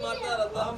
માતા રતા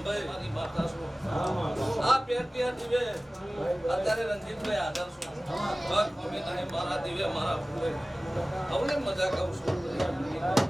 આજે મારી માતા છું આ પેટલી આ દીવે અત્યારે રંજીતભાઈ હાજર છું ભગવાન ભૂમિ મારા દીવે મારા ભૂલે હવે મજા કરું છું.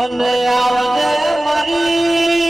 અને આવજે મારી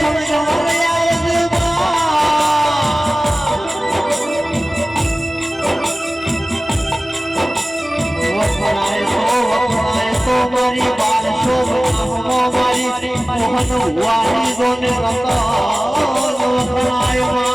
મારી બાળ શોભા મારી મોહન હુવાની દોને રતન વખણાય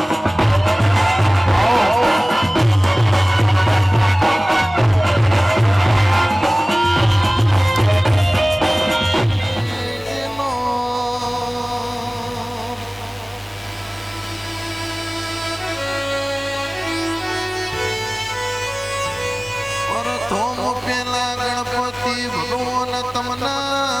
ભગવાન તમના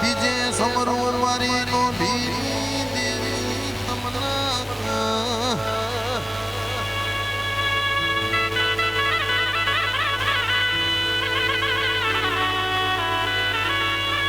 બીજે સમરું મારી નો ભીરી દેવી તમના.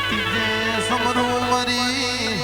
ત્રીજે સમરું મારી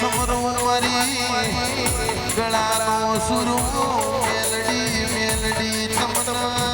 સમરું મારી ગળાનો સુરુ મેલડી મેલડી તમના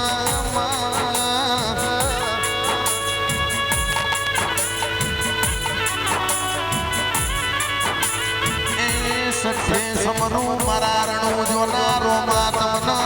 સઠે સમરું મરારણું જોનારો માં તમના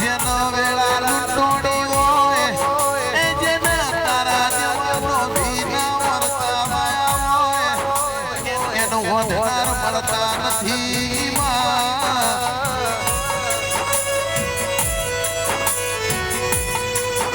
જેનો વેળા લૂંટોડી હોય તારા જવાનો ભીના હોય. એનું વધનાર મળતા